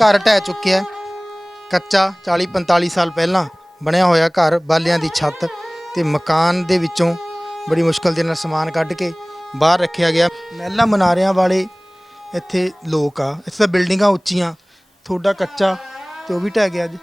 ਘਰ ਢਹਿ ਚੁੱਕਿਆ ਕੱਚਾ 40 45 ਸਾਲ ਪਹਿਲਾਂ ਬਣਿਆ ਹੋਇਆ ਘਰ ਬਾਲਿਆਂ ਦੀ ਛੱਤ ਤੇ ਮਕਾਨ ਦੇ ਵਿੱਚੋਂ ਬੜੀ ਮੁਸ਼ਕਲ ਦੇ ਨਾਲ ਸਮਾਨ ਕੱਢ ਕੇ ਬਾਹਰ ਰੱਖਿਆ ਗਿਆ। ਮਹਿਲਾ ਮਨਾਰਿਆਂ ਵਾਲੇ ਇੱਥੇ ਲੋਕ ਆ। ਇੱਥੇ ਤਾਂ ਬਿਲਡਿੰਗਾਂ ਉੱਚੀਆਂ ਤੁਹਾਡਾ ਕੱਚਾ ਤੇ ਉਹ ਵੀ ਢਹਿ ਗਿਆ ਅੱਜ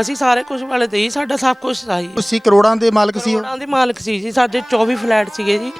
ਅਸੀਂ ਸਾਰੇ ਕੁਝ ਵਾਲੇ ਤੇ ਹੀ ਸਾਡਾ ਸਭ ਕੁਝ ਸੀ। ਤੁਸੀਂ ਕਰੋੜਾਂ ਦੇ ਮਾਲਕ ਸੀ। ਉਹਨਾਂ ਦੇ ਮਾਲਕ ਸੀ ਜੀ ਸਾਡੇ 24 ਫਲੈਟ ਸੀਗੇ ਜੀ।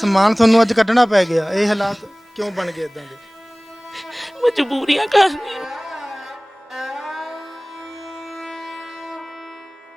ਸਮਾਨ ਤੁਹਾਨੂੰ ਅੱਜ ਕੱਢਣਾ ਪੈ ਗਿਆ। ਇਹ ਹਾਲਾਤ ਕਿਉਂ ਬਣ ਗਏ ਇਦਾਂ ਦੇ? ਮਜਬੂਰੀਆਂ ਕਰਨੀਆਂ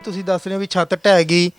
ਤੁਸੀਂ ਦੱਸ ਰਹੇ ਹੋ ਵੀ ਛੱਤ ਢਹਿ ਗਈ।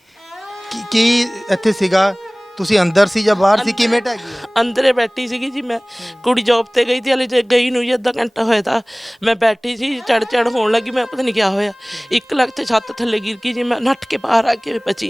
ਕੀ ਕੀ ਇੱਥੇ ਸੀਗਾ? ਤੁਸੀਂ ਅੰਦਰ ਸੀ ਜਾਂ ਬਾਹਰ ਸੀ? ਕਿਵੇਂ ਢਹਿ ਗਈ ਅੰਦਰੇ ਬੈਠੀ ਸੀਗੀ ਜੀ ਮੈਂ। ਕੁੜੀ ਜੌਬ ਤੇ ਗਈ ਤੇ ਹਲੇ ਜੇ ਗਈ ਨੂੰ ਜੀ ਅੱਧਾ ਘੰਟਾ ਹੋਇਆ ਤਾਂ। ਮੈਂ ਬੈਠੀ ਸੀ ਚੜ ਚੜ ਹੋਣ ਲੱਗੀ ਮੈਂ ਪਤਾ ਨਹੀਂ ਕਿਆ ਹੋਇਆ। ਇੱਕ ਲੱਖ ਤੇ ਛੱਤ ਥੱਲੇ ਗਿਰ ਗਈ ਜੀ ਮੈਂ ਨੱਠ ਕੇ ਬਾਹਰ ਆ ਕੇ ਬਚੀ।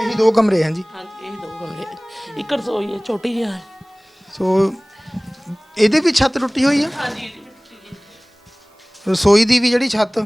ਇਹੀ ਦੋ ਕਮਰੇ ਹਨ ਜੀ। ਹਾਂਜੀ ਇਹ ਦੋ ਕਮਰੇ ਇੱਕ ਰਸੋਈ ਹੈ ਛੋਟੀ ਜਿਹੀ ਹੈ। ਸੋ ਇਹਦੇ ਵੀ ਛੱਤ ਟੁੱਟੀ ਹੋਈ ਆ ਹਾਂਜੀ ਰਸੋਈ ਦੀ ਵੀ ਜਿਹੜੀ ਛੱਤ?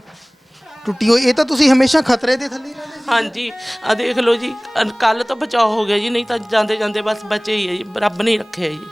ਟੁੱਟੀ ਹੋਈ ਇਹ ਤਾਂ ਤੁਸੀਂ ਹਮੇਸ਼ਾ ਖਤਰੇ ਦੇ ਥੱਲੇ ਹੀ ਰਹਿੰਦੇ ਸੀ। ਹਾਂਜੀ ਆ ਦੇਖ ਲਓ ਜੀ ਕੱਲ ਤਾਂ ਬਚਾਅ ਹੋ ਗਿਆ ਜੀ ਨਹੀਂ ਤਾਂ ਜਾਂਦੇ ਜਾਂਦੇ ਬਸ ਬਚੇ ਹੀ ਹੈ ਜੀ ਰੱਬ ਨੇ ਹੀ ਰੱਖਿਆ ਜੀ।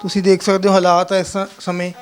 ਤੁਸੀਂ ਦੇਖ ਸਕਦੇ ਹੋ ਹਾਲਾਤ ਇਸ ਸਮੇਂ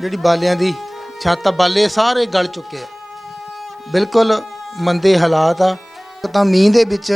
ਜਿਹੜੀ ਬਾਲਿਆਂ ਦੀ ਛੱਤ ਆ ਬਾਲੇ ਸਾਰੇ ਗਲ ਚੁੱਕੇ ਆ। ਬਿਲਕੁਲ ਮੰਦੇ ਹਾਲਾਤ ਆ। ਤਾਂ ਮੀਂਹ ਦੇ ਵਿੱਚ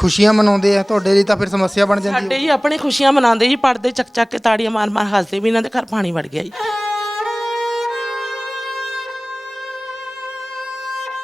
ਖੁਸ਼ੀਆਂ ਮਨਾਉਂਦੇ ਆ ਤੁਹਾਡੇ ਲਈ ਤਾਂ ਫਿਰ ਸਮੱਸਿਆ ਬਣ ਜਾਂਦੀ ਸਾਡੇ ਹੈ ਆਪਣੇ ਖੁਸ਼ੀਆਂ ਮਨਾਉਂਦੇ ਜੀ ਪੜਦੇ ਚੱਕ ਚੱਕ ਕੇ ਤਾੜੀਆਂ ਮਾਰ ਮਾਰ ਹੱਸਦੇ ਵੀ ਇਹਨਾਂ ਦੇ ਘਰ ਪਾਣੀ ਵੜ ਗਿਆ ਜੀ।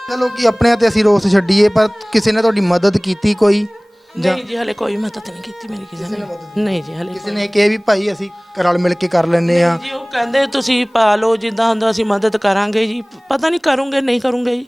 ਚਲੋ ਕਿ ਆਪਣੇ ਤੇ ਅਸੀਂ ਰੋਸ ਛੱਡੀਏ ਪਰ ਕਿਸੇ ਨੇ ਤੁਹਾਡੀ ਮਦਦ ਕੀਤੀ ਕੋਈ? ਨਹੀਂ ਜੀ ਹਲੇ ਕੋਈ ਮਦਦ ਨਹੀਂ ਕੀਤੀ ਮੇਰੀ ਕਿਸੇ ਨੇ ਨਹੀਂ ਜੀ ਹਲੇ ਕਿਸੇ ਨੇ ਕਿਹਾ ਵੀ ਭਾਈ ਅਸੀਂ ਰਲ ਮਿਲ ਕੇ ਕਰ ਲੈਨੇ ਆ ਜੀ ਉਹ ਕਹਿੰਦੇ ਤੁਸੀਂ ਪਾ ਲਓ ਜਿੱਦਾਂ ਹੁੰਦਾ ਅਸੀਂ ਮਦਦ ਕਰਾਂਗੇ ਜੀ। ਪਤਾ ਨਹੀਂ ਕਰੂੰਗੇ ਨਹੀਂ ਕਰੂੰਗੇ ਜੀ।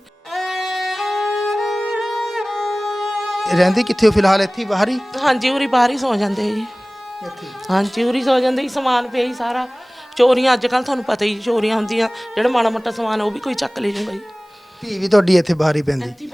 ਰਹਿੰਦੇ ਕਿੱਥੇ ਹੋ ਫਿਲਹਾਲ ਇੱਥੇ ਹੀ ਬਾਹਰ ਹੀ? ਹਾਂਜੀ ਉਰੀ ਬਾਹਰ ਹੀ ਸੌ ਜਾਂਦੇ ਜੀ। ਹਾਂਜੀ ਉਰੀ ਸੌ ਜਾਂਦੇ ਜੀ ਸਮਾਨ ਪਿਆ ਹੀ ਸਾਰਾ। ਚੋਰੀਆਂ ਅੱਜ ਕੱਲ ਤੁਹਾਨੂੰ ਪਤਾ ਹੀ ਚੋਰੀਆਂ ਹੁੰਦੀਆਂ। ਜਿਹੜਾ ਮਾੜਾ ਮੋਟਾ ਸਮਾਨ ਉਹ ਵੀ ਕੋਈ ਚੱਕ ਲੈ ਜਾਊਗਾ ਜੀ। ਧੀ ਵੀ ਤੁਹਾਡੀ ਇੱਥੇ ਬਾਹਰ ਹੀ ਪੈਂਦੀ। ਇੱਥੇ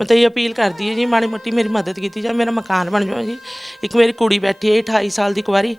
ਮੈਂ ਤਾਂ ਇਹ ਅਪੀਲ ਕਰਦੀ ਹਾਂ ਜੀ ਮਾੜੀ ਮੋਟੀ ਮੇਰੀ ਮਦਦ ਕੀਤੀ ਜਾਵੇ ਮੇਰਾ ਮਕਾਨ ਬਣ ਜਾਵੇ ਜੀ। ਇੱਕ ਮੇਰੀ ਕੁੜੀ ਬੈਠੀ ਹੈ 28 ਸਾਲ ਦੀ ਕੁਵਾਰੀ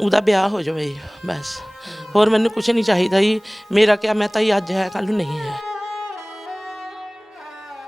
ਉਹਦਾ ਵਿਆਹ ਹੋ ਜਾਵੇ ਜੀ ਬਸ। ਹੋਰ ਮੈਨੂੰ ਕੁਝ ਨਹੀਂ ਚਾਹੀਦਾ ਜੀ। ਮੇਰਾ ਕਿਆ ਮੈਂ ਤਾਂ ਹੀ ਅੱਜ ਹੈ ਕੱਲ ਨੂੰ ਨਹੀਂ ਹੈ।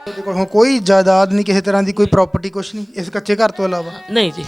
ਤੁਹਾਡੇ ਕੋਲ ਹੁਣ ਕੋਈ ਜਾਇਦਾਦ ਨਹੀਂ ਕਿਸੇ ਤਰ੍ਹਾਂ ਦੀ ਕੋਈ ਪ੍ਰਾਪਰਟੀ ਕੁਛ ਨਹੀਂ ਇਸ ਕੱਚੇ ਘਰ ਤੋਂ ਇਲਾਵਾ। ਨਹੀਂ ਜੀ।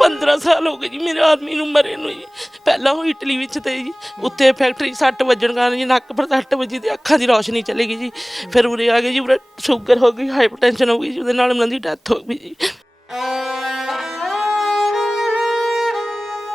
15 ਸਾਲ ਹੋ ਗਏ ਜੀ ਮੇਰੇ ਆਦਮੀ ਨੂੰ ਮਰੇ ਨੂੰ ਜੀ। ਪਹਿਲਾਂ ਉਹ ਇਟਲੀ ਵਿੱਚ ਤੇ ਜੀ, ਉੱਥੇ ਫੈਕਟਰੀ ਸੱਟ ਵੱਜਣ ਕਾਰਨ ਜੀ, ਨੱਕ ਪਰ ਸੱਟ ਵੱਜੀ ਤੇ ਅੱਖਾਂ ਦੀ ਰੋਸ਼ਨੀ ਚਲੀ ਗਈ ਜੀ। ਫਿਰ ਉਰੇ ਆ ਗਏ ਜੀ, ਉਰੇ ਸ਼ੂਗਰ ਹੋ ਗਈ ਹਾਈਪਰਟੈਂਸ਼ਨ ਹੋ ਗਈ ਜੀ, ਉਹਦੇ ਨਾਲ ਉਹਨਾਂ ਦੀ ਡੈਥ ਹੋ ਗਈ ਜੀ।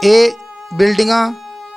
ਇਹ ਬਿਲਡਿੰਗਾਂ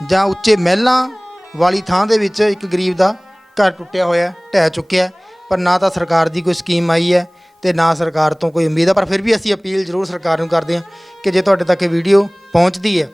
ਜਾਂ ਉੱਚੇ ਮਹਿਲਾਂ ਵਾਲੀ ਥਾਂ ਦੇ ਵਿੱਚ ਇੱਕ ਗਰੀਬ ਦਾ ਘਰ ਟੁੱਟਿਆ ਹੋਇਆ ਢਹਿ ਚੁੱਕਿਆ ਪਰ ਨਾ ਤਾਂ ਸਰਕਾਰ ਦੀ ਕੋਈ ਸਕੀਮ ਆਈ ਹੈ ਤੇ ਨਾ ਸਰਕਾਰ ਤੋਂ ਕੋਈ ਉਮੀਦ ਹੈ। ਪਰ ਫਿਰ ਵੀ ਅਸੀਂ ਅਪੀਲ ਜ਼ਰੂਰ ਸਰਕਾਰ ਨੂੰ ਕਰਦੇ ਹਾਂ ਕਿ ਜੇ ਤੁਹਾਡੇ ਤੱਕ ਇਹ ਵੀਡੀਓ ਪਹੁੰਚਦੀ ਹੈ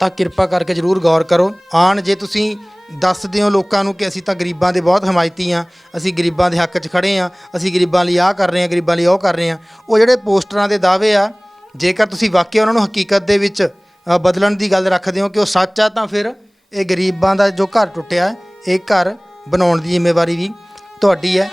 ਤਾਂ ਕਿਰਪਾ ਕਰਕੇ ਜ਼ਰੂਰ ਗੌਰ ਕਰੋ। ਆਣ ਜੇ ਤੁਸੀਂ ਦੱਸਦੇ ਹੋ ਲੋਕਾਂ ਨੂੰ ਕਿ ਅਸੀਂ ਤਾਂ ਗਰੀਬਾਂ ਦੇ ਬਹੁਤ ਹਮਾਇਤੀ ਆ, ਅਸੀਂ ਗਰੀਬਾਂ ਦੇ ਹੱਕ 'ਚ ਖੜੇ ਆ, ਅਸੀਂ ਗਰੀਬਾਂ ਲਈ ਆਹ ਕਰ ਰਹੇ ਆ, ਗਰੀਬਾਂ ਲਈ ਉਹ ਕਰ ਰਹੇ ਆ, ਉਹ ਜਿਹੜੇ ਪੋਸਟਰਾਂ ਦੇ ਦਾਅਵੇ ਆ, ਜੇਕਰ ਤੁਸੀਂ ਵਾਕਿਆ ਉਹਨਾਂ ਨੂੰ ਹਕੀਕਤ ਦੇ ਵਿੱਚ ਬਦਲਣ ਦੀ ਗੱਲ ਰੱਖਦੇ ਹੋ ਕਿ ਉਹ ਸੱਚ ਆ, ਤਾਂ ਫਿਰ ਇਹ ਗਰੀਬਾਂ ਦਾ ਜੋ ਘਰ ਟੁੱਟਿਆ, ਇਹ ਘਰ ਬਣਾਉਣ ਦੀ ਜ਼ਿੰਮੇਵਾਰੀ ਵੀ ਤੁਹਾਡੀ ਹੈ।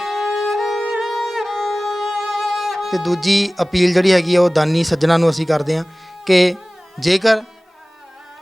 ਤੇ ਦੂਜੀ ਅਪੀਲ ਜਿਹੜੀ ਹੈਗੀ ਆ, ਉਹ ਦਾਨੀ ਸੱਜਣਾ ਨੂੰ ਅਸੀਂ ਕਰਦੇ ਹਾਂ ਕਿ ਜੇਕਰ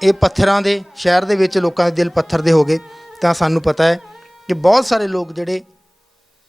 ਇਹ ਪੱਥਰਾਂ ਦੇ ਸ਼ਹਿਰ ਦੇ ਵਿੱਚ ਲੋਕਾਂ ਦੇ ਦਿਲ ਪੱਥਰ ਦੇ ਹੋ ਗਏ। ਤਾਂ ਸਾਨੂੰ ਪਤਾ ਹੈ ਕਿ ਬਹੁਤ ਸਾਰੇ ਲੋਕ ਜਿਹੜੇ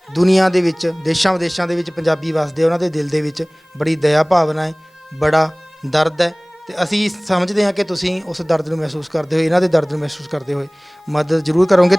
ਦੁਨੀਆ ਦੇ ਵਿੱਚ, ਦੇਸ਼ਾਂ ਵਿਦੇਸ਼ਾਂ ਦੇ ਵਿੱਚ ਪੰਜਾਬੀ ਵਸਦੇ ਉਹਨਾਂ ਦੇ ਦਿਲ ਦੇ ਵਿੱਚ ਬੜੀ ਦਇਆ ਭਾਵਨਾ ਹੈ, ਬੜਾ ਦਰਦ ਹੈ। ਤੇ ਅਸੀਂ ਸਮਝਦੇ ਹਾਂ ਕਿ ਤੁਸੀਂ ਉਸ ਦਰਦ ਨੂੰ ਮਹਿਸੂਸ ਕਰਦੇ ਹੋਏ, ਇਹਨਾਂ ਦੇ ਦਰਦ ਨੂੰ ਮਹਿਸੂਸ ਕਰਦੇ ਹੋਏ ਮਦਦ ਜ਼ਰੂਰ ਕਰੋਗੇ।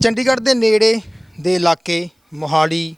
ਚੰਡੀਗੜ੍ਹ ਦੇ ਨੇੜੇ ਦੇ ਇਲਾਕੇ ਮੋਹਾਲੀ,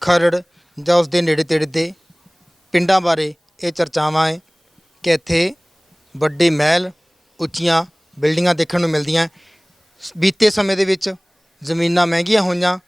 ਖਰੜ ਜਾਂ ਉਸ ਦੇ ਨੇੜੇ ਤੇੜੇ ਦੇ ਪਿੰਡਾਂ ਬਾਰੇ ਇਹ ਚਰਚਾਵਾਂ ਹੈ ਕਿ ਇੱਥੇ ਵੱਡੇ ਮਹਿਲ, ਉੱਚੀਆਂ ਬਿਲਡਿੰਗਾਂ ਦੇਖਣ ਨੂੰ ਮਿਲਦੀਆਂ। ਬੀਤੇ ਸਮੇਂ ਦੇ ਵਿੱਚ ਜ਼ਮੀਨਾਂ ਮਹਿੰਗੀਆਂ ਹੋਈਆਂ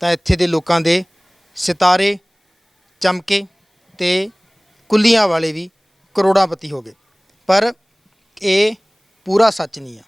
ਤਾਂ ਇੱਥੇ ਦੇ ਲੋਕਾਂ ਦੇ ਸਿਤਾਰੇ ਚਮਕੇ ਤੇ ਕੁੱਲੀਆਂ ਵਾਲੇ ਵੀ ਕਰੋੜਾਪਤੀ ਹੋ ਗਏ। ਪਰ ਇਹ ਪੂਰਾ ਸੱਚ ਨਹੀਂ ਆ।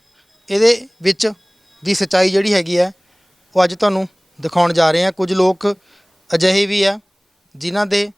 ਇਹਦੇ ਵਿੱਚ ਦੀ ਸੱਚਾਈ ਜਿਹੜੀ ਹੈਗੀ ਹੈ, ਉਹ ਅੱਜ ਤੁਹਾਨੂੰ ਦਿਖਾਉਣ ਜਾ ਰਹੇ ਹਾਂ। ਕੁਝ ਲੋਕ ਅਜਿਹੇ ਵੀ ਆ, ਜਿਨ੍ਹਾਂ ਦੇ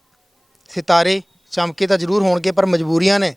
ਸਿਤਾਰੇ ਚਮਕੇ ਤਾਂ ਜ਼ਰੂਰ ਹੋਣਗੇ, ਪਰ ਮਜਬੂਰੀਆਂ ਨੇ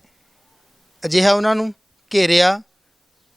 ਅਜਿਹਾ ਉਹਨਾਂ ਨੂੰ ਘੇਰਿਆ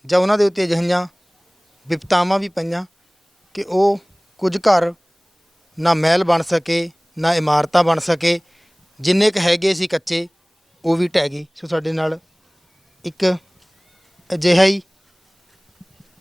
ਜਾਂ ਉਹਨਾਂ ਦੇ ਉੱਤੇ ਅਜਿਹੀਆਂ ਵਿਪਤਾਵਾਂ ਵੀ ਪਈਆਂ ਕਿ ਉਹ ਕੁਝ ਘਰ ਨਾ ਮਹਿਲ ਬਣ ਸਕੇ, ਨਾ ਇਮਾਰਤਾਂ ਬਣ ਸਕੇ, ਜਿੰਨੇ ਕੁ ਹੈਗੇ ਸੀ ਕੱਚੇ, ਉਹ ਵੀ ਢਹਿ ਗਏ। ਸੋ ਸਾਡੇ ਨਾਲ ਇੱਕ ਅਜਿਹਾ ਹੀ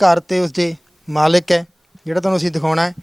ਘਰ ਤੇ ਉਸਦੇ ਮਾਲਕ ਹੈ, ਜਿਹੜਾ ਤੁਹਾਨੂੰ ਅਸੀਂ ਦਿਖਾਉਣਾ ਹੈ।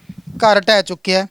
ਘਰ ਢਹਿ ਚੁੱਕਿਆ ਹੈ।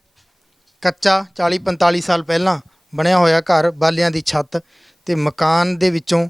ਕੱਚਾ 40 45 ਸਾਲ ਪਹਿਲਾਂ ਬਣਿਆ ਹੋਇਆ ਘਰ ਬਾਲਿਆਂ ਦੀ ਛੱਤ ਤੇ ਮਕਾਨ ਦੇ ਵਿੱਚੋਂ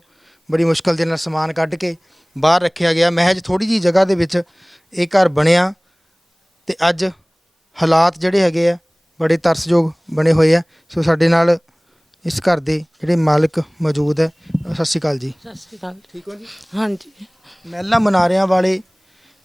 ਬੜੀ ਮੁਸ਼ਕਲ ਦੇ ਨਾਲ ਸਮਾਨ ਕੱਢ ਕੇ ਬਾਹਰ ਰੱਖਿਆ ਗਿਆ। ਮਹਿਜ ਥੋੜੀ ਜੀ ਜਗ੍ਹਾ ਦੇ ਵਿੱਚ ਇਹ ਘਰ ਬਣਿਆ ਤੇ ਅੱਜ ਹਾਲਾਤ ਜਿਹੜੇ ਹੈਗੇ ਆ ਬੜੇ ਤਰਸਯੋਗ ਬਣੇ ਹੋਏ ਆ। ਸੋ ਸਾਡੇ ਨਾਲ ਇਸ ਘਰ ਦੇ ਜਿਹੜੇ ਮਾਲਕ ਮੌਜੂਦ ਹੈ। ਸਤਿ ਸ਼੍ਰੀ ਅਕਾਲ ਜੀ। ਸਤਿ ਸ਼੍ਰੀ ਅਕਾਲ। ਠੀਕ ਹੋ ਜੀ? ਹਾਂਜੀ। ਮਹਿਲਾ ਮਨਾਰਿਆਂ ਵਾਲੇ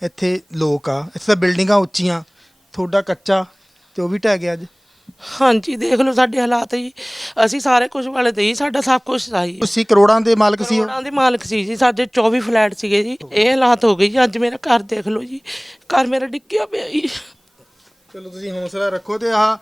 ਇੱਥੇ ਲੋਕ ਆ। ਇੱਥੇ ਤਾਂ ਬਿਲਡਿੰਗਾਂ ਉੱਚੀਆਂ ਤੁਹਾਡਾ ਕੱਚਾ ਤੇ ਉਹ ਵੀ ਢਹਿ ਗਿਆ ਅੱਜ? ਹਾਂਜੀ ਦੇਖ ਲਓ ਸਾਡੇ ਹਾਲਾਤ ਜੀ। ਅਸੀਂ ਸਾਰੇ ਕੁਝ ਵਾਲੇ ਤੇ ਜੀ ਸਾਡਾ ਸਭ ਕੁਝ ਸੀ ਜੀ। ਤੁਸੀਂ ਕਰੋੜਾਂ ਦੇ ਮਾਲਕ ਸੀ। ਕਰੋੜਾਂ ਦੇ ਮਾਲਕ ਸੀ ਜੀ ਸਾਡੇ 24 ਫਲੈਟ ਸੀਗੇ ਜੀ। ਇਹ ਹਾਲਾਤ ਹੋ ਗਏ ਜੀ ਅੱਜ ਮੇਰਾ ਘਰ ਦੇਖ ਲਓ ਜੀ। ਘਰ ਮੇਰਾ ਡਿੱਗਿਆ ਪਿਆ ਜੀ। ਚਲੋ ਤੁਸੀਂ ਹੌਸਲਾ ਰੱਖੋ ਤੇ ਆਹ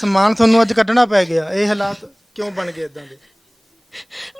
ਸਮਾਨ ਤੁਹਾਨੂੰ ਅੱਜ ਕੱਢਣਾ ਪੈ ਗਿਆ। ਇਹ ਹਾਲਾਤ ਕਿਉਂ ਬਣ ਗਏ ਇਦਾਂ ਦੇ?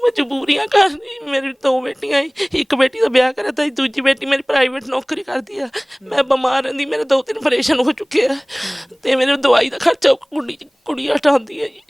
ਮਜਬੂਰੀਆਂ ਕਰਨੀ ਮੇਰੀ ਦੋ ਬੇਟੀਆਂ ਸੀ ਇੱਕ ਬੇਟੀ ਦਾ ਵਿਆਹ ਕਰਿਆ ਤਾਂ ਦੂਜੀ ਬੇਟੀ ਮੇਰੀ ਪ੍ਰਾਈਵੇਟ ਨੌਕਰੀ ਕਰਦੀ ਆ। ਮੈਂ ਬਿਮਾਰ ਰਹਿੰਦੀ ਮੇਰੇ ਦੋ ਤਿੰਨ ਆਪਰੇਸ਼ਨ ਹੋ ਚੁੱਕੇ ਆ। ਤੇ ਮੇਰੇ ਦਵਾਈ ਦਾ ਖਰਚਾ ਕੁੜੀ ਕੁੜੀ ਹਟਾਉਂਦੀ ਹੈ ਜੀ।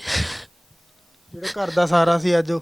ਜਿਹੜਾ ਘਰ ਦਾ ਸਾਰਾ ਸੀ ਅੱਜ ਉਹ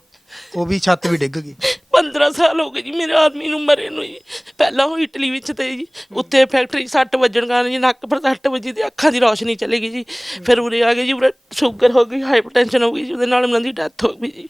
ਉਹ ਵੀ ਛੱਤ ਵੀ ਡਿੱਗ ਗਈ। 15 ਸਾਲ ਹੋ ਗਏ ਜੀ ਮੇਰੇ ਆਦਮੀ ਨੂੰ ਮਰੇ ਨੂੰ ਜੀ। ਪਹਿਲਾਂ ਉਹ ਇਟਲੀ ਵਿੱਚ ਤੇ ਜੀ ਉੱਥੇ ਫੈਕਟਰੀ ਸੱਟ ਵੱਜਣ ਕਾਰਨ ਜੀ ਨੱਕ ਪਰ ਸੱਟ ਵੱਜੀ ਤੇ ਅੱਖਾਂ ਦੀ ਰੋਸ਼ਨੀ ਚਲੀ ਗਈ ਜੀ। ਫਿਰ ਉਰੇ ਆ ਗਏ ਜੀ ਉਰੇ ਸ਼ੂਗਰ ਹੋ ਗਈ ਹਾਈਪਰਟੈਂਸ਼ਨ ਹੋ ਗਈ ਜੀ ਉਹਦੇ ਨਾਲ ਉਹਨਾਂ ਦੀ ਡੈਥ ਹੋ ਗਈ ਜੀ।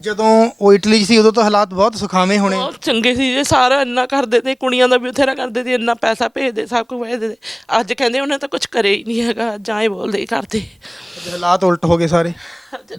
ਜਦੋਂ ਉਹ ਇਟਲੀ 'ਚ ਸੀ ਉਦੋਂ ਤਾਂ ਹਾਲਾਤ ਬਹੁਤ ਸੁਖਾਵੇਂ ਹੋਣੇ। ਬਹੁਤ ਚੰਗੇ ਸੀ ਜੀ ਸਾਰਾ ਇੰਨਾ ਕਰਦੇ ਤੇ ਕੁੜੀਆਂ ਦਾ ਵੀ ਬਥੇਰਾ ਕਰਦੇ ਤੇ ਇੰਨਾ ਪੈਸਾ ਭੇਜਦੇ ਸਭ ਕੁਝ ਭੇਜਦੇ ਤੇ। ਅੱਜ ਕਹਿੰਦੇ ਉਹਨੇ ਤਾਂ ਕੁਝ ਕਰੇ ਹੀ ਨਹੀਂ ਹੈਗਾ ਜਾਂ ਇਹ ਬੋਲਦੇ ਹੀ ਕਰਦੇ। ਅੱਜ ਹਾਲਾਤ ਉਲਟ ਹੋ ਗਏ ਸਾਰੇ। ਅੱਜ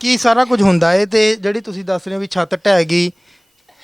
ਕੀ ਸਾਰਾ ਕੁਝ ਹੁੰਦਾ ਏ ਤੇ ਜਿਹੜੀ ਤੁਸੀਂ ਦੱਸ ਰਹੇ ਹੋ ਵੀ ਛੱਤ ਢਹਿ ਗਈ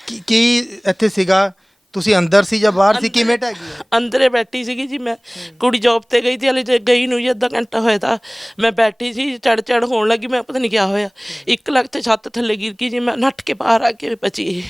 ਕੀ ਕੀ ਇੱਥੇ ਸੀਗਾ? ਤੁਸੀਂ ਅੰਦਰ ਸੀ ਜਾਂ ਬਾਹਰ ਸੀ? ਕਿਵੇਂ ਢਹਿ ਗਈ ਅੰਦਰੇ ਬੈਠੀ ਸੀਗੀ ਜੀ ਮੈਂ। ਕੁੜੀ ਜੌਬ ਤੇ ਗਈ ਤੇ ਹਲੇ ਜੇ ਗਈ ਨੂੰ ਜੀ ਅੱਧਾ ਘੰਟਾ ਹੋਇਆ ਤਾਂ। ਮੈਂ ਬੈਠੀ ਸੀ ਚੜ ਚੜ ਹੋਣ ਲੱਗੀ ਮੈਂ ਪਤਾ ਨਹੀਂ ਕੀ ਹੋਇਆ। ਇੱਕ ਲੱਖ ਤੇ ਛੱਤ ਥੱਲੇ ਗਿਰ ਗਈ ਜੀ ਮੈਂ ਨੱਠ ਕੇ ਬਾਹਰ ਆ ਕੇ ਬਚੀ।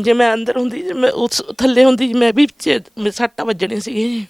ਜੇ ਮੈਂ ਅੰਦਰ ਹੁੰਦੀ ਜੇ ਮੈਂ ਉਸ ਥੱਲੇ ਹੁੰਦੀ ਮੈਂ ਵੀ ਚ- ਮੇਰੇ ਸੱਟਾਂ ਵੱਜਣੇ ਸੀਗੇ ਜੀ।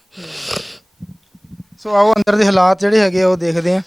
ਸੋ ਆਓ ਅੰਦਰ ਦੇ ਹਾਲਾਤ ਜਿਹੜੇ ਹੈਗੇ ਆ ਉਹ ਦੇਖਦੇ ਆ।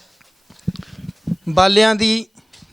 ਬਾਲਿਆਂ ਦੀ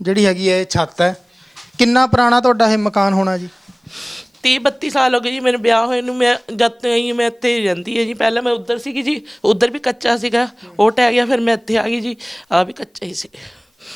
ਜਿਹੜੀ ਹੈਗੀ ਹੈ ਇਹ ਛੱਤ ਹੈ। ਕਿੰਨਾ ਪੁਰਾਣਾ ਤੁਹਾਡਾ ਇਹ ਮਕਾਨ ਹੋਣਾ ਜੀ? 30 32 ਸਾਲ ਹੋ ਗਏ ਜੀ ਮੇਰੇ ਵਿਆਹ ਹੋਏ ਨੂੰ ਮੈਂ ਜਦ ਤੋਂ ਆਈ ਹਾਂ, ਮੈਂ ਇੱਥੇ ਹੀ ਰਹਿੰਦੀ ਹੈ ਜੀ ਪਹਿਲਾਂ ਮੈਂ ਉੱਧਰ ਸੀਗੀ ਜੀ ਉੱਧਰ ਵੀ ਕੱਚਾ ਸੀਗਾ ਉਹ ਟਹਿ ਗਿਆ ਫਿਰ ਮੈਂ ਇੱਥੇ ਆ ਗਈ ਜੀ ਆ ਵੀ ਕੱਚਾ ਹੀ ਸੀ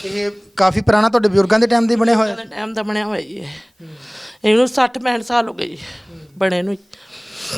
ਇਹ ਕਾਫੀ ਪੁਰਾਣਾ ਤੁਹਾਡੇ ਬਜ਼ੁਰਗਾਂ ਦੇ ਟਾਈਮ ਦੇ ਬਣਿਆ ਹੋਇਆ ਉਹਦਾ ਟਾਈਮ ਦਾ ਬਣਿਆ ਹੋਇਆ ਜੀ ਇਹ। ਇਹਨੂੰ 60 65 ਸਾਲ ਹੋ ਗਏ ਜੀ ਬਣੇ ਨੂੰ।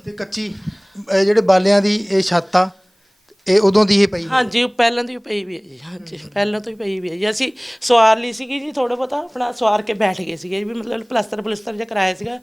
ਤੇ ਕੱਚੀ ਇਹ ਜਿਹੜੇ ਬਾਲਿਆਂ ਦੀ ਇਹ ਛੱਤ ਆ ਇਹ ਉਦੋਂ ਦੀ ਹੀ ਪਈ ਹਾਂਜੀ ਉਹ ਪਹਿਲਾਂ ਤੋਂ ਹੀ ਪਈ ਵੀ ਹੈ ਜੀ ਹਾਂਜੀ ਪਹਿਲਾਂ ਤੋਂ ਹੀ ਪਈ ਵੀ ਹੈ ਜੀ। ਅਸੀਂ ਸਵਾਰ ਲਈ ਸੀਗੀ ਜੀ ਥੋੜਾ ਬਹੁਤਾ ਆਪਣਾ ਸਵਾਰ ਕੇ ਬੈਠ ਗਏ ਸੀਗੇ ਵੀ ਮਤਲਬ ਪਲਸਤਰ ਪਲਸਤਰ ਜਿਹਾ ਕਰਾਇਆ ਸੀਗਾ।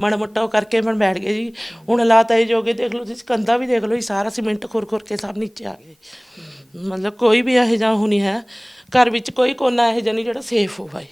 ਮਾੜਾ ਮੋਟਾ ਉਹ ਕਰਕੇ ਮੈਂ ਬੈਠ ਗਏ ਜੀ। ਹੁਣ ਹਾਲਾਤ ਇਹ ਜੋਗੇ ਦੇਖ ਲਓ ਤੁਸੀਂ ਕੰਧਾ ਵੀ ਦੇਖ ਲਓ ਜੀ ਸਾਰਾ ਸੀਮੈਂਟ ਖੁਰ ਖੁਰ ਕੇ ਸਭ ਨੀਚੇ ਆ ਗਏ ਮਤਲਬ ਕੋਈ ਵੀ ਇਹੋ ਜਿਹਾ ਹੁਣੀ ਹੈ। ਘਰ ਵਿੱਚ ਕੋਈ ਕੋਨਾ ਇਹੋ ਨਹੀਂ ਜਿਹੜਾ ਸੇਫ ਹੋਵੇ।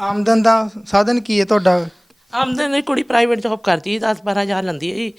ਆਮਦਨ ਦਾ ਸਾਧਨ ਕੀ ਹੈ ਤੁਹਾਡਾ? ਆਮਦਨ ਦੀ ਕੁੜੀ ਪ੍ਰਾਈਵੇਟ ਜੌਬ ਕਰਦੀ 10 12 ਹਜ਼ਾਰ ਲੈਂਦੀ ਹੈ ਜੀ।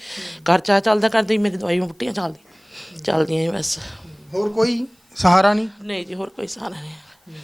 ਖਰਚਾ ਚੱਲਦਾ ਕਰਦੀ ਮੇਰੀ ਦਵਾਈਆਂ ਬੁੱਟੀਆਂ ਚੱਲਦੀ ਚੱਲਦੀਆਂ ਜੀ ਬਸ। ਹੋਰ ਕੋਈ ਸਹਾਰਾ ਨਹੀਂ? ਨਹੀਂ ਜੀ ਹੋਰ ਕੋਈ ਸਹਾਰਾ ਨਹੀਂ।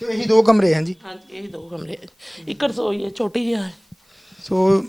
ਤੇ ਇਹੀ ਦੋ ਕਮਰੇ ਹਨ ਜੀ। ਹਾਂਜੀ ਇਹ ਦੋ ਕਮਰੇ ਆ ਜੀ। ਇੱਕ ਰਸੋਈ ਹੈ ਛੋਟੀ ਜਿਹੀ ਹੈ। ਸੋ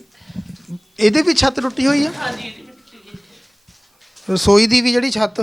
ਇਹਦੇ ਵੀ ਛੱਤ ਟੁੱਟੀ ਹੋਈ ਹੈ? ਹਾਂਜੀ ਰਸੋਈ ਦੀ ਵੀ ਜਿਹੜੀ ਛੱਤ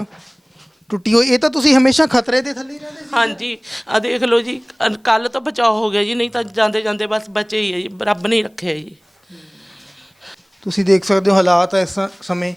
ਟੁੱਟੀ ਹੋਈ ਇਹ ਤਾਂ ਤੁਸੀਂ ਹਮੇਸ਼ਾ ਖਤਰੇ ਦੇ ਥੱਲੇ ਹੀ ਰਹਿੰਦੇ ਸੀ। ਹਾਂਜੀ ਆ ਦੇਖ ਲਓ ਜੀ ਕੱਲ ਤਾਂ ਬਚਾਅ ਹੋ ਗਿਆ ਜੀ ਨਹੀਂ ਤਾਂ ਜਾਂਦੇ ਜਾਂਦੇ ਬਸ ਬਚੇ ਹੀ ਹੈ ਜੀ ਰੱਬ ਨੇ ਹੀ ਰੱਖਿਆ ਜੀ। ਤੁਸੀਂ ਦੇਖ ਸਕਦੇ ਹੋ ਹਾਲਾਤ ਇਸ ਸਮੇਂ।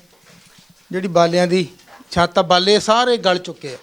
ਜਿਹੜੀ ਬਾਲਿਆਂ ਦੀ ਛੱਤ ਆ, ਬਾਲੇ ਸਾਰੇ ਗਲ ਚੁੱਕੇ ਆ।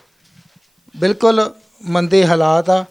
ਬਿਲਕੁਲ ਮੰਦੇ ਹਾਲਾਤ ਆ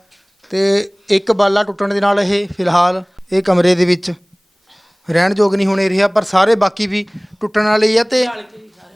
ਤੇ ਇੱਕ ਬਾਲਾ ਟੁੱਟਣ ਦੇ ਨਾਲ ਇਹ ਫਿਲਹਾਲ ਇਹ ਕਮਰੇ ਦੇ ਵਿੱਚ ਰਹਿਣ ਯੋਗ ਨਹੀਂ ਹੋਣੇ ਰਿਹਾ, ਪਰ ਸਾਰੇ ਬਾਕੀ ਵੀ ਟੁੱਟਣ ਵਾਲੇ ਹੀ ਆ ਤੇ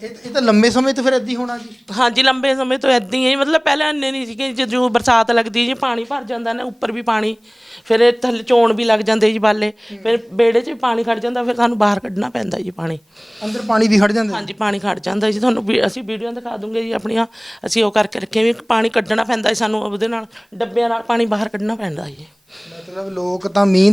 ਇਹ ਇਹ ਤਾਂ ਲੰਮੇ ਸਮੇਂ ਤੋਂ ਫਿਰ ਏਦਾਂ ਹੀ ਹੋਣਾ ਜੀ। ਹਾਂਜੀ ਲੰਬੇ ਸਮੇਂ ਤੋਂ ਏਦਾਂ ਹੀ ਹੈ ਜੀ। ਮਤਲਬ ਪਹਿਲਾਂ ਇੰਨੇ ਨਹੀਂ ਸੀਗੇ ਜਦੋਂ ਬਰਸਾਤ ਲੱਗਦੀ ਜੀ ਪਾਣੀ ਭਰ ਜਾਂਦਾ ਨਾ ਉੱਪਰ ਵੀ ਪਾਣੀ ਫਿਰ ਇਹ ਥੱਲੇ ਚੋਣ ਵੀ ਲੱਗ ਜਾਂਦੇ ਜੀ ਬਾਲੇ। ਫਿਰ ਬੇੜੇ 'ਚ ਵੀ ਪਾਣੀ ਖੜ ਜਾਂਦਾ ਫਿਰ ਸਾਨੂੰ ਬਾਹਰ ਕੱਢਣਾ ਪੈਂਦਾ ਜੀ ਪਾਣੀ। ਅੰਦਰ ਪਾਣੀ ਵੀ ਖੜ ਜਾਂਦਾ ਹਾਂਜੀ ਪਾਣੀ ਖੜ ਜਾਂਦਾ ਜੀ। ਤੁਹਾਨੂੰ ਵੀ- ਅਸੀਂ ਵੀਡੀਓ ਦਿਖਾ ਦੂੰਗੇ ਜੀ ਆਪਣੀਆਂ। ਅਸੀਂ ਉਹ ਕਰਕੇ ਰੱਖੇ ਵੀ ਪਾਣੀ ਕੱਢਣਾ ਪੈਂਦਾ ਜੀ ਸਾਨੂੰ ਉਹਦੇ ਨਾਲ ਡੱਬਿਆਂ ਨਾਲ ਪਾਣੀ ਬਾਹਰ ਕੱਢਣਾ ਪੈਂਦਾ ਜੀ। ਮਤਲਬ ਲੋਕ ਤਾਂ ਮੀਂਹ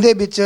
ਦੇ ਵਿੱਚ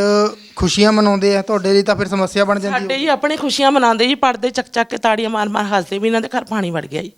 ਖੁਸ਼ੀਆਂ ਮਨਾਉਂਦੇ ਆ ਤੁਹਾਡੇ ਲਈ ਤਾਂ ਫਿਰ ਸਮੱਸਿਆ ਬਣ ਜਾਂਦੀ ਸਾਡੇ ਜੀ ਆਪਣੇ ਖੁਸ਼ੀਆਂ ਮਨਾਉਂਦੇ ਜੀ ਪੜਦੇ ਚੱਕ ਚੱਕ ਕੇ ਤਾੜੀਆਂ ਮਾਰ ਮਾਰ ਹੱਸਦੇ ਵੀ ਇਹਨਾਂ ਦੇ ਘਰ ਪਾਣੀ ਵੜ ਗਿਆ ਜੀ।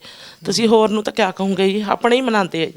ਤੁਸੀਂ ਹੋਰ ਨੂੰ ਤਾਂ ਕਿਆ ਕਹੋਗੇ ਜੀ ਆਪਣੇ ਹੀ ਮਨਾਉਂਦੇ ਆ ਜੀ।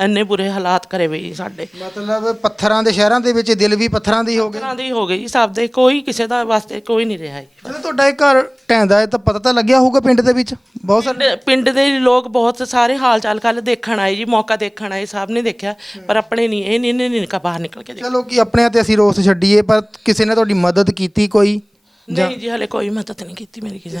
ਇੰਨੇ ਬੁਰੇ ਹਾਲਾਤ ਕਰੇ ਵੇ ਜੀ ਸਾਡੇ। ਮਤਲਬ ਪੱਥਰਾਂ ਦੇ ਸ਼ਹਿਰਾਂ ਦੇ ਵਿੱਚ ਦਿਲ ਵੀ ਪੱਥਰਾਂ ਦੇ ਹੀ ਹੋ ਗਏ। ਤਰ੍ਹਾਂ ਦੇ ਹੀ ਹੋ ਗਏ ਜੀ ਸਭ ਦੇ ਕੋਈ ਕਿਸੇ ਦਾ ਵਾਸਤੇ ਕੋਈ ਨਹੀਂ ਰਿਹਾ ਜੀ। ਜਦੋਂ ਤੁਹਾਡਾ ਇਹ ਘਰ ਢਹਿੰਦਾ ਹੈ ਤਾਂ ਪਤਾ ਤਾਂ ਲੱਗਿਆ ਹੋਊਗਾ ਪਿੰਡ ਦੇ ਵਿੱਚ? ਬਹੁਤ ਸਾਰੇ ਪਿੰਡ- ਪਿੰਡ ਦੇ ਲੋਕ ਬਹੁਤ ਸਾਰੇ ਹਾਲ ਚਾਲ ਕੱਲ ਦੇਖਣ ਆਏ ਜੀ ਮੌਕਾ ਦੇਖਣ ਆਏ ਸਭ ਨੇ ਦੇਖਿਆ ਪਰ ਆਪਣੇ ਨਹੀਂ ਇਹ ਨਹੀਂ ਨਹੀਂ ਨਿਕਾ ਬਾਹਰ ਨਿਕਲ ਕੇ ਦੇਖਿਆ। ਚਲੋ ਕਿ ਆਪਣਿਆਂ ਤੇ ਅਸੀਂ ਰੋਸ ਛੱਡੀਏ ਪਰ ਕਿਸੇ ਨੇ ਤੁਹਾਡੀ ਮਦਦ ਕੀਤੀ ਕੋਈ? ਨਹੀਂ ਜੀ ਹਲੇ ਕੋਈ ਮਦਦ ਨਹੀਂ ਕੀਤੀ ਮੇਰੀ ਕਿਸੇ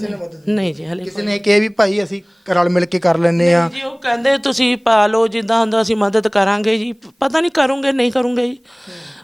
ਨੇ ਨਹੀਂ ਜੀ ਹਲੇ ਕਿਸੇ ਨੇ ਕਿਹਾ ਵੀ ਭਾਈ ਅਸੀਂ ਰਲ ਮਿਲ ਕੇ ਕਰ ਲੈਨੇ ਆ ਜੀ ਉਹ ਕਹਿੰਦੇ ਤੁਸੀਂ ਪਾ ਲਓ ਜਿੱਦਾਂ ਹੁੰਦਾ ਅਸੀਂ ਮਦਦ ਕਰਾਂਗੇ ਜੀ। ਪਤਾ ਨਹੀਂ ਕਰੂੰਗੇ ਨਹੀਂ ਕਰੂੰਗੇ ਜੀ।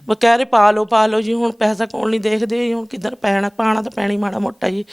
ਉਹ ਕਹਿ ਰਹੇ ਪਾ ਲਓ ਪਾ ਲਓ ਜੀ ਹੁਣ ਪੈਸਾ ਕੌਣ ਨਹੀਂ ਦੇਖਦੇ ਜੀ, ਹੁਣ ਕਿੱਧਰ ਪੈਣਾ ਪਾਣਾ ਤਾਂ ਪੈਣੀ ਮਾੜਾ ਮੋਟਾ ਜੀ।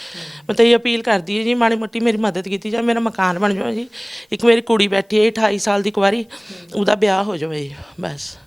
ਮੈਂ ਤਾਂ ਇਹ ਅਪੀਲ ਕਰਦੀ ਹਾਂ ਜੀ ਮਾੜੀ ਮੋਟੀ ਮੇਰੀ ਮਦਦ ਕੀਤੀ ਜਾਵੇ ਮੇਰਾ ਮਕਾਨ ਬਣ ਜਾਵੇ ਜੀ। ਇੱਕ ਮੇਰੀ ਕੁੜੀ ਬੈਠੀ ਹੈ 28 ਸਾਲ ਦੀ ਕੁਵਾਰੀ ਉਹਦਾ ਵਿਆਹ ਹੋ ਜਾਵੇ ਜੀ ਬਸ।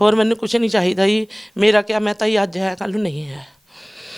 ਹੋਰ ਮੈਨੂੰ ਕੁਝ ਨਹੀਂ ਚਾਹੀਦਾ ਜੀ। ਮੇਰਾ ਕਿਆ ਮੈਂ ਤਾਂ ਜੀ ਅੱਜ ਹੈ ਕੱਲ ਨੂੰ ਨਹੀਂ ਹੈ।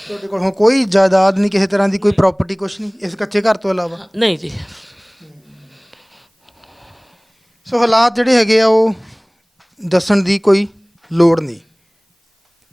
ਤੁਹਾਡੇ ਕੋਲ ਹੁਣ ਕੋਈ ਜਾਇਦਾਦ ਨਹੀਂ ਕਿਸੇ ਤਰ੍ਹਾਂ ਦੀ ਕੋਈ ਪ੍ਰਾਪਰਟੀ ਕੁਝ ਨਹੀਂ ਇਸ ਕੱਚੇ ਘਰ ਤੋਂ ਇਲਾਵਾ? ਨਹੀਂ ਜੀ। ਸੋ ਹਾਲਾਤ ਜਿਹੜੇ ਹੈਗੇ ਆ ਉਹ ਦੱਸਣ ਦੀ ਕੋਈ ਲੋੜ ਨਹੀਂ।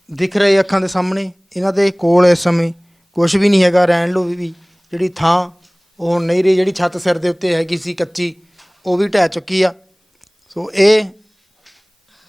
ਦਿਖ ਰਹੇ ਅੱਖਾਂ ਦੇ ਸਾਹਮਣੇ ਇਹਨਾਂ ਦੇ ਕੋਲ ਇਸ ਸਮੇਂ ਕੁਝ ਵੀ ਨਹੀਂ ਹੈਗਾ ਰਹਿਣ ਲੋ ਵੀ ਜਿਹੜੀ ਥਾਂ ਉਹ ਨਹੀਂ ਰਹੀ ਜਿਹੜੀ ਛੱਤ ਸਿਰ ਦੇ ਉੱਤੇ ਹੈਗੀ ਸੀ ਕੱਚੀ ਉਹ ਵੀ ਢਹਿ ਚੁੱਕੀ ਆ। ਸੋ ਇਹ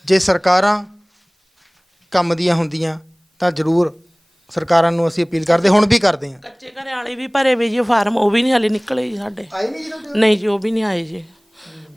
ਜੇ ਸਰਕਾਰਾਂ ਕੰਮ ਦੀਆਂ ਹੁੰਦੀਆਂ ਤਾਂ ਜ਼ਰੂਰ ਸਰਕਾਰਾਂ ਨੂੰ ਅਸੀਂ ਅਪੀਲ ਕਰਦੇ ਹੁਣ ਵੀ ਕਰਦੇ ਹਾਂ। ਕੱਚੇ ਘਰੇ ਵਾਲੇ ਵੀ ਭਰੇ ਵੇ ਜੀ ਫਾਰਮ ਉਹ ਵੀ ਨਹੀਂ ਹਲੇ ਨਿਕਲੇ ਜੀ ਸਾਡੇ। ਆਏ ਨਹੀਂ ਜੀ ਨਹੀਂ ਜੀ ਉਹ ਵੀ ਨਹੀਂ ਆਏ ਜੀ।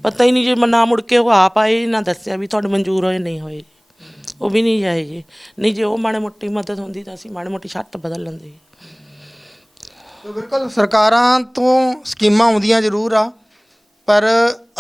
ਪਤਾ ਹੀ ਨਹੀਂ ਜੀ ਮੈਂ ਨਾ ਮੁੜ ਕੇ ਉਹ ਆਪ ਆਏ ਨਾ ਦੱਸਿਆ ਵੀ ਤੁਹਾਡੇ ਮਨਜ਼ੂਰ ਹੋਏ ਨਹੀਂ ਹੋਏ ਉਹ ਵੀ ਨਹੀਂ ਆਏ ਜੀ। ਨਹੀਂ ਜੇ ਉਹ ਮਾੜੇ ਮੋਟੀ ਮਦਦ ਹੁੰਦੀ ਤਾਂ ਅਸੀਂ ਮਾੜੇ ਮੋਟੀ ਛੱਤ ਬਦਲ ਲੈਂਦੇ ਜੀ। ਤੋ ਬਿਲਕੁਲ ਸਰਕਾਰਾਂ ਤੋਂ ਸਕੀਮਾਂ ਆਉਂਦੀਆਂ ਜ਼ਰੂਰ ਆ ਪਰ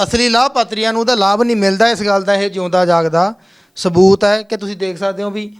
ਅਸਲੀ ਲਾਭਪਾਤਰੀਆਂ ਨੂੰ ਉਹਦਾ ਲਾਭ ਨਹੀਂ ਮਿਲਦਾ ਇਸ ਗੱਲ ਦਾ ਇਹ ਜਿਉਂਦਾ ਜਾਗਦਾ ਸਬੂਤ ਹੈ ਕਿ ਤੁਸੀਂ ਦੇਖ ਸਕਦੇ ਹੋ ਵੀ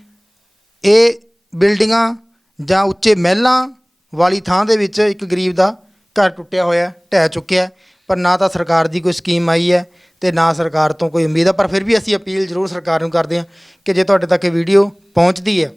ਇਹ ਬਿਲਡਿੰਗਾਂ ਜਾਂ ਉੱਚੇ ਮਹਿਲਾਂ ਵਾਲੀ ਥਾਂ ਦੇ ਵਿੱਚ ਇੱਕ ਗਰੀਬ ਦਾ ਘਰ ਟੁੱਟਿਆ ਹੋਇਆ ਢਹਿ ਚੁੱਕਿਆ ਪਰ ਨਾ ਤਾਂ ਸਰਕਾਰ ਦੀ ਕੋਈ ਸਕੀਮ ਆਈ ਹੈ ਤੇ ਨਾ ਸਰਕਾਰ ਤੋਂ ਕੋਈ ਉਮੀਦ ਹੈ। ਪਰ ਫਿਰ ਵੀ ਅਸੀਂ ਅਪੀਲ ਜ਼ਰੂਰ ਸਰਕਾਰ ਨੂੰ ਕਰਦੇ ਹਾਂ ਕਿ ਜੇ ਤੁਹਾਡੇ ਤੱਕ ਇਹ ਵੀਡੀਓ ਪਹੁੰਚਦੀ ਹੈ,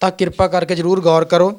ਤਾਂ ਕਿਰਪਾ ਕਰਕੇ ਜ਼ਰੂਰ ਗੌਰ ਕਰੋ।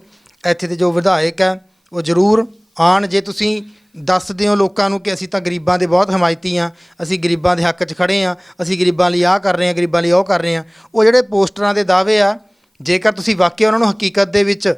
ਇੱਥੇ ਦੇ ਜੋ ਵਿਧਾਇਕ ਹੈ, ਉਹ ਜ਼ਰੂਰ ਆਣ ਜੇ ਤੁਸੀਂ ਦੱਸਦੇ ਹੋ ਲੋਕਾਂ ਨੂੰ ਕਿ ਅਸੀਂ ਤਾਂ ਗਰੀਬਾਂ ਦੇ ਬਹੁਤ ਹਮਾਇਤੀ ਆ ਅਸੀਂ ਗਰੀਬਾਂ ਦੇ ਹੱਕ 'ਚ ਖੜੇ ਆ ਅਸੀਂ ਗਰੀਬਾਂ ਲਈ ਆਹ ਕਰ ਰਹੇ ਆ ਗਰੀਬਾਂ ਲਈ ਉਹ ਕਰ ਰਹੇ ਆ ਉਹ ਜਿਹੜੇ ਪੋਸਟਰਾਂ ਦੇ ਦਾਅਵੇ ਆ ਜੇਕਰ ਤੁਸੀਂ ਵਾਕਿਆ ਉਹਨਾਂ ਨੂੰ ਹਕੀਕਤ ਦੇ ਵਿੱਚ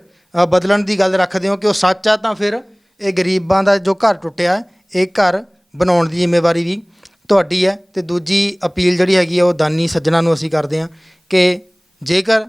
ਬਦਲਣ ਦੀ ਗੱਲ ਰੱਖਦੇ ਹੋ ਕਿ ਉਹ ਸੱਚ ਆ, ਤਾਂ ਫਿਰ ਇਹ ਗਰੀਬਾਂ ਦਾ ਜੋ ਘਰ ਟੁੱਟਿਆ, ਇਹ ਘਰ ਬਣਾਉਣ ਦੀ ਜ਼ਿੰਮੇਵਾਰੀ ਵੀ ਤੁਹਾਡੀ ਹੈ। ਤੇ ਦੂਜੀ ਅਪੀਲ ਜਿਹੜੀ ਹੈਗੀ ਆ, ਉਹ ਦਾਨੀ ਸੱਜਣਾ ਨੂੰ ਅਸੀਂ ਕਰਦੇ ਹਾਂ ਕਿ ਜੇਕਰ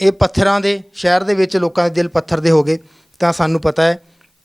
ਇਹ ਪੱਥਰਾਂ ਦੇ, ਸ਼ਹਿਰ ਦੇ ਵਿੱਚ ਲੋਕਾਂ ਦੇ ਦਿਲ ਪੱਥਰ ਦੇ ਹੋ ਗਏ, ਤਾਂ ਸਾਨੂੰ ਪਤਾ ਹੈ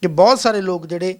ਕਿ ਬਹੁਤ ਸਾਰੇ ਲੋਕ ਜਿਹੜੇ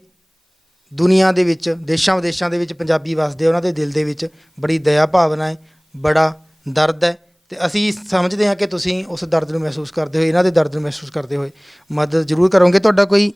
ਦੁਨੀਆ ਦੇ ਵਿੱਚ ਦੇਸ਼ਾਂ ਵਿਦੇਸ਼ਾਂ ਦੇ ਵਿੱਚ ਪੰਜਾਬੀ ਵਸਦੇ ਉਹਨਾਂ ਦੇ ਦਿਲ ਦੇ ਵਿੱਚ ਬੜੀ ਦਇਆ ਭਾਵਨਾ ਹੈ, ਬੜਾ ਦਰਦ ਹੈ। ਤੇ ਅਸੀਂ ਸਮਝਦੇ ਹਾਂ ਕਿ ਤੁਸੀਂ ਉਸ ਦਰਦ ਨੂੰ ਮਹਿਸੂਸ ਕਰਦੇ ਹੋਏ ਇਹਨਾਂ ਦੇ ਦਰਦ ਨੂੰ ਮਹਿਸੂਸ ਕਰਦੇ ਹੋਏ ਮਦਦ ਜ਼ਰੂਰ ਕਰੋਗੇ। ਤੁਹਾਡਾ ਕੋਈ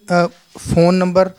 ਫੋਨ ਨੰਬਰ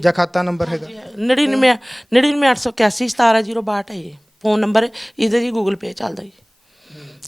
ਜ- ਖਾਤਾ ਨੰਬਰ ਹੈਗਾ? 99 99881 17062 ਹੈ ਜੀ ਫੋਨ ਨੰਬਰ ਇਹਦੇ ਜੀ ਗੂਗਲ ਪੇ ਚੱਲਦਾ ਜੀ।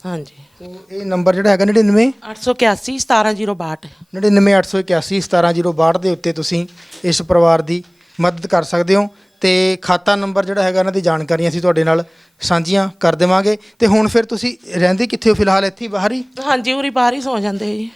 ਹਾਂਜੀ। ਤੋ ਇਹ ਨੰਬਰ ਜਿਹੜਾ ਹੈਗਾ 99 881 17062 99881 17062 ਦੇ ਉੱਤੇ ਤੁਸੀਂ ਇਸ ਪਰਿਵਾਰ ਦੀ ਮਦਦ ਕਰ ਸਕਦੇ ਹੋ। ਤੇ ਖਾਤਾ ਨੰਬਰ ਜਿਹੜਾ ਹੈਗਾ ਇਹਨਾਂ ਦੀ ਜਾਣਕਾਰੀ ਅਸੀਂ ਤੁਹਾਡੇ ਨਾਲ ਸਾਂਝੀਆਂ ਕਰ ਦੇਵਾਂਗੇ। ਤੇ ਹੁਣ ਫਿਰ ਤੁਸੀਂ ਰਹਿੰਦੇ ਕਿੱਥੇ ਹੋ? ਫਿਲਹਾਲ ਇੱਥੇ ਹੀ ਬਾਹਰ ਹੀ? ਹਾਂਜੀ ਉਰੀ ਬਾਹਰ ਹੀ ਸੌ ਜਾਂਦੇ ਜੀ।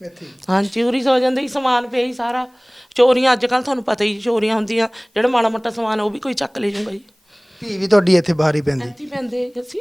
ਇੱਥੇ ਹਾਂਜੀ ਉਰੀ ਸੌ ਜਾਂਦੇ ਜੀ ਸਮਾਨ ਪਿਆ ਹੀ ਸਾਰਾ। ਚੋਰੀਆਂ ਅੱਜ ਕੱਲ ਤੁਹਾਨੂੰ ਪਤਾ ਹੀ ਚੋਰੀਆਂ ਹੁੰਦੀਆਂ। ਜਿਹੜਾ ਮਾੜਾ ਮੋਟਾ ਸਮਾਨ ਉਹ ਵੀ ਕੋਈ ਚੱਕ ਲੈ ਜਾਊਗਾ ਜੀ। ਧੀ ਵੀ ਤੁਹਾਡੀ ਇੱਥੇ ਬਾਹਰ ਹੀ ਪੈਂਦੀ। ਇੱਥੇ ਹੀ ਪੈਂਦੇ ਜੀ ਅਸੀਂ।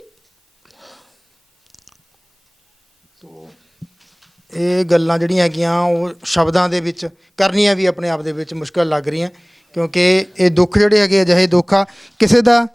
ਇਹ ਗੱਲਾਂ ਜਿਹੜੀਆਂ ਹੈਗੀਆਂ ਉਹ ਸ਼ਬਦਾਂ ਦੇ ਵਿੱਚ ਕਰਨੀਆਂ ਵੀ ਆਪਣੇ ਆਪ ਦੇ ਵਿੱਚ ਮੁਸ਼ਕਲ ਲੱਗ ਰਹੀਆਂ। ਕਿਉਂਕਿ ਇਹ ਦੁੱਖ ਜਿਹੜੇ ਹੈਗੇ ਅਜਿਹੇ ਦੁੱਖ ਆ, ਕਿਸੇ ਦਾ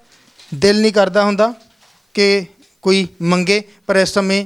ਦਿਲ ਨਹੀਂ ਕਰਦਾ ਹੁੰਦਾ ਕਿ ਕੋਈ ਮੰਗੇ, ਪਰ ਇਸ ਸਮੇਂ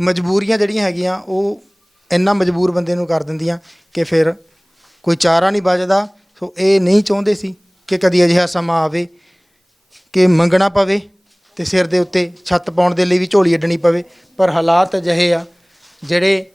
ਮਜਬੂਰੀਆਂ ਜਿਹੜੀਆਂ ਹੈਗੀਆਂ, ਉਹ ਇੰਨਾ ਮਜਬੂਰ ਬੰਦੇ ਨੂੰ ਕਰ ਦਿੰਦੀਆਂ ਕਿ ਫਿਰ ਕੋਈ ਚਾਰਾ ਨਹੀਂ ਬਚਦਾ ਸੋ ਇਹ ਨਹੀਂ ਚਾਹੁੰਦੇ ਸੀ ਕਿ ਕਦੀ ਅਜਿਹਾ ਸਮਾਂ ਆਵੇ, ਕਿ ਮੰਗਣਾ ਪਵੇ ਤੇ ਸਿਰ ਦੇ ਉੱਤੇ ਛੱਤ ਪਾਉਣ ਦੇ ਲਈ ਵੀ ਝੋਲੀ ਅੱਡਣੀ ਪਵੇ। ਪਰ ਹਾਲਾਤ ਅਜਿਹੇ ਆ, ਜਿਹੜੇ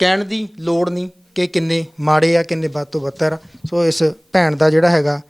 ਕਹਿਣ ਦੀ ਲੋੜ ਨਹੀਂ ਕਿ ਕਿੰਨੇ ਮਾੜੇ ਆ, ਕਿੰਨੇ ਵੱਧ ਤੋਂ ਬੱਤਰ ਆ। ਸੋ ਇਸ ਭੈਣ ਦਾ ਜਿਹੜਾ ਹੈਗਾ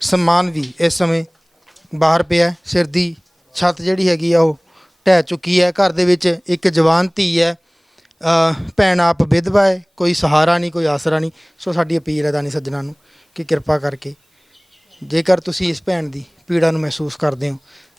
ਸਨਮਾਨ ਵੀ ਇਸ ਸਮੇਂ ਬਾਹਰ ਪਿਆ ਸਿਰ ਦੀ ਛੱਤ ਜਿਹੜੀ ਹੈਗੀ ਆ, ਉਹ ਢਹਿ ਚੁੱਕੀ ਹੈ। ਘਰ ਦੇ ਵਿੱਚ ਇੱਕ ਜਵਾਨ ਧੀ ਹੈ। ਭੈਣ ਆਪ ਵਿਧਵਾ ਹੈ। ਕੋਈ ਸਹਾਰਾ ਨਹੀਂ, ਕੋਈ ਆਸਰਾ ਨਹੀਂ। ਸੋ ਸਾਡੀ ਅਪੀਲ ਹੈ ਦਾਨੀ ਸੱਜਣਾ ਨੂੰ ਕਿ ਕਿਰਪਾ ਕਰਕੇ ਜੇਕਰ ਤੁਸੀਂ ਇਸ ਭੈਣ ਦੀ ਪੀੜਾ ਨੂੰ ਮਹਿਸੂਸ ਕਰਦੇ ਹੋ,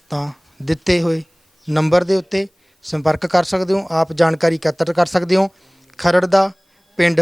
ਤਾਂ ਦਿੱਤੇ ਹੋਏ ਨੰਬਰ ਦੇ ਉੱਤੇ ਸੰਪਰਕ ਕਰ ਸਕਦੇ ਹੋ। ਆਪ ਜਾਣਕਾਰੀ ਇਕੱਤਰ ਕਰ ਸਕਦੇ ਹੋ। ਖਰੜ ਦਾ ਪਿੰਡ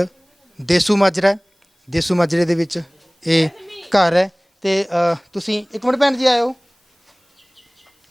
ਦੇਸੂ ਮਾਜਰਾ ਹੈ। ਦੇਸੂ ਮਾਜਰੇ ਦੇ ਵਿੱਚ ਇਹ ਘਰ ਹੈ ਤੇ ਅ, ਤੁਸੀਂ ਇੱਕ ਮਿੰਟ ਭੈਣ ਜੀ ਆਇਓ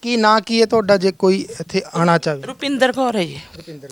ਕੀ ਨਾਂ ਕੀ ਹੈ ਤੁਹਾਡਾ ਜੇ ਕੋਈ ਇੱਥੇ ਆਣਾ ਚਾਹਵੇ ਰੁਪਿੰਦਰ ਕੌਰ ਹੈ ਜੀ।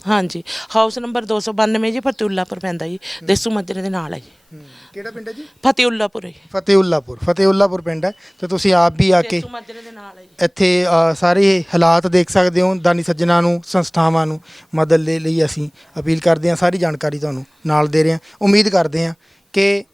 ਹਾਂਜੀ। ਹਾਊਸ ਨੰਬਰ 292 ਜੀ ਫਤਿਉਲਾਪੁਰ ਪੈਂਦਾ ਜੀ। ਦੇਸੂ ਮੱਜਰੇ ਦੇ ਨਾਲ ਹੈ ਜੀ। ਕਿਹੜਾ ਪਿੰਡ ਹੈ ਜੀ? ਫਤਿਉਲਾਪੁਰ ਹੈ ਜੀ। ਫਤਿਹੁੱਲਾਪੁਰ। ਫਤਿਹੁੱਲਾਪੁਰ ਪਿੰਡ ਹੈ। ਤੇ ਤੁਸੀਂ ਆਪ ਵੀ ਆ ਕੇ ਦੇਸੂ ਮੱਜਰੇ ਦੇ ਨਾਲ ਹੈ ਜੀ। ਇੱਥੇ ਅ, ਸਾਰੇ ਹਾਲਾਤ ਦੇਖ ਸਕਦੇ ਹੋ ਦਾਨੀ ਸੱਜਣਾ ਨੂੰ ਸੰਸਥਾਵਾਂ ਨੂੰ ਮਦਦ ਦੇ ਲਈ ਅਸੀਂ। ਅਪੀਲ ਕਰਦੇ ਹਾਂ ਸਾਰੀ ਜਾਣਕਾਰੀ ਤੁਹਾਨੂੰ ਨਾਲ ਦੇ ਰਹੇ ਹਾਂ। ਉਮੀਦ ਕਰਦੇ ਹਾਂ ਕਿ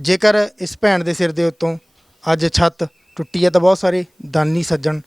ਜੇਕਰ ਇਸ ਭੈਣ ਦੇ ਸਿਰ ਦੇ ਉੱਤੋਂ ਅੱਜ ਛੱਤ ਟੁੱਟੀ ਹੈ ਤਾਂ ਬਹੁਤ ਸਾਰੇ ਦਾਨੀ ਸੱਜਣ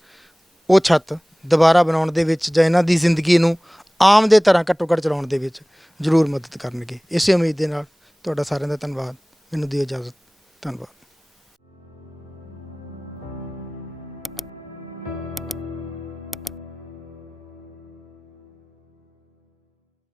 ਉਹ ਛੱਤ ਦੁਬਾਰਾ ਬਣਾਉਣ ਦੇ ਵਿੱਚ ਜਾਂ ਇਹਨਾਂ ਦੀ ਜ਼ਿੰਦਗੀ ਨੂੰ ਆਮ ਦੇ ਤਰ੍ਹਾਂ ਘੱਟੋ ਘੱਟ ਚਲਾਉਣ ਦੇ ਵਿੱਚ ਜ਼ਰੂਰ ਮਦਦ ਕਰਨਗੇ। ਇਸੇ ਉਮੀਦ ਦੇ ਨਾਲ ਤੁਹਾਡਾ ਸਾਰਿਆਂ ਦਾ ਧੰਨਵਾਦ। ਮੈਨੂੰ ਦਿਓ ਇਜਾਜ਼ਤ। ਧੰਨਵਾਦ।